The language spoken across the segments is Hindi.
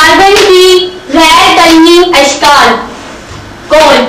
कार्बन की गैर कलमी अशकाल कौन?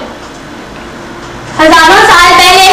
हज़ारों साल पहले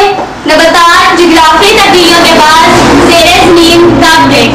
नबातात जिग्राफी तब्दीलियों के बाद जेर ज़मीन दब गए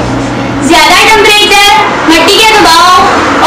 ज़्यादा टेम्परेचर मिट्टी के दबाव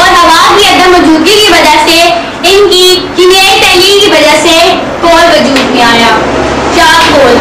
और हवा की अदम मौजूदगी की वजह से इनकी कीमियाई की वजह से वजूद में आया। चार कोल?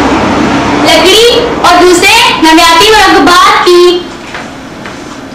लकड़ी और दूसरे नवियाती मरकबात की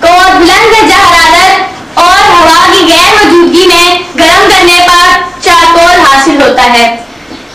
को बुलंद दर्जा हरारत और हवा की गैर मौजूदगी में गर्म करने पर चारकोल हासिल होता है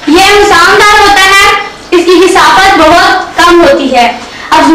यह मुसामदार होता है इसकी हिसाबत बहुत कम होती है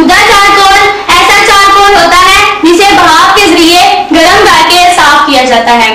अफजूदा चारकोल, ऐसा चारकोल होता है, जिसे भाप के ज़रिए गर्म करके साफ़ किया जाता है।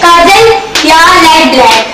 काजल या लेड ब्लैक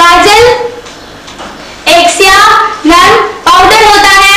काजल एक नरम पाउडर होता है,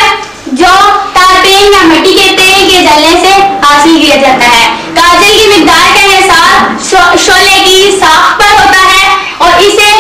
जो टारपेन या मिट्टी के तेल के जलने से हासिल किया जाता है। काजल की मिकदार का हिसाब शोले की साख पर होता है, और इसे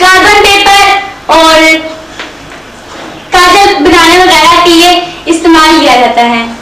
कार्बन पेपर और किया जाता है।